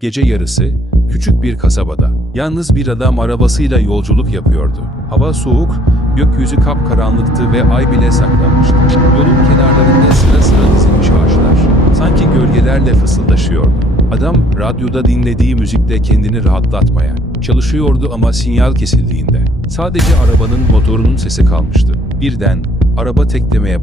Gece yarısı, küçük bir kasabada, yalnız bir adam arabasıyla yolculuk yapıyordu. Hava soğuk, gökyüzü kapkaranlıktı ve ay bile saklanmıştı. Yolun kenarlarında sıra sıra dizilmiş ağaçlar, sanki gölgelerle fısıldaşıyordu. Adam, radyoda dinlediği müzikle kendini rahatlatmaya çalışıyordu ama sinyal kesildiğinde, sadece arabanın motorunun sesi kalmıştı. Birden, araba teklemeye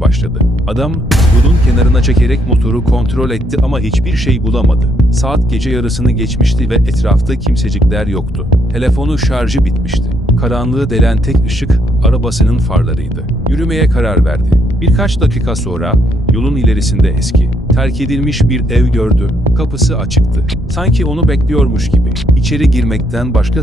başladı. Adam, yolun kenarına çekerek motoru kontrol etti ama hiçbir şey bulamadı. Saat gece yarısını geçmişti ve etrafta kimsecikler yoktu. Telefonu şarjı bitmişti. Karanlığı delen tek ışık arabasının farlarıydı. Yürümeye karar verdi. Birkaç dakika sonra yolun ilerisinde eski, terk edilmiş bir ev gördü. Kapısı açıktı. Sanki onu bekliyormuş gibi. İçeri girmekten başka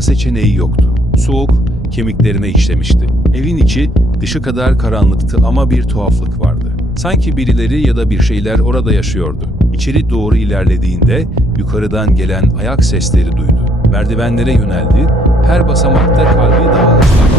seçeneği yoktu. Soğuk, kemiklerine işlemişti. Evin içi dışı kadar karanlıktı ama bir tuhaflık vardı. Sanki birileri ya da bir şeyler orada yaşıyordu. İçeri doğru ilerlediğinde yukarıdan gelen ayak sesleri duydu. Merdivenlere yöneldi, her basamakta kalbi daha hızlandı.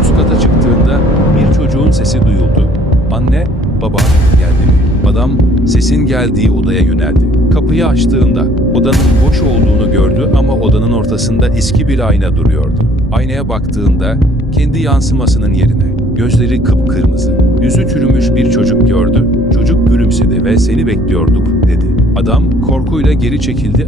Üst kata çıktığında bir çocuğun sesi duyuldu. Anne, baba, geldi mi? Adam sesin geldiği odaya yöneldi. Kapıyı açtığında odanın boş olduğunu gördü ama odanın ortasında eski bir ayna duruyordu. Aynaya baktığında kendi yansımasının yerine gözleri kıpkırmızı, yüzü çürümüş bir çocuk gördü. Çocuk gülümsedi ve seni bekliyorduk dedi. Adam korkuyla geri çekildi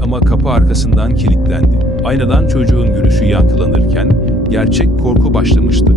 ama kapı arkasından kilitlendi. Aynadan çocuğun gülüşü yankılanırken gerçek korku başlamıştı.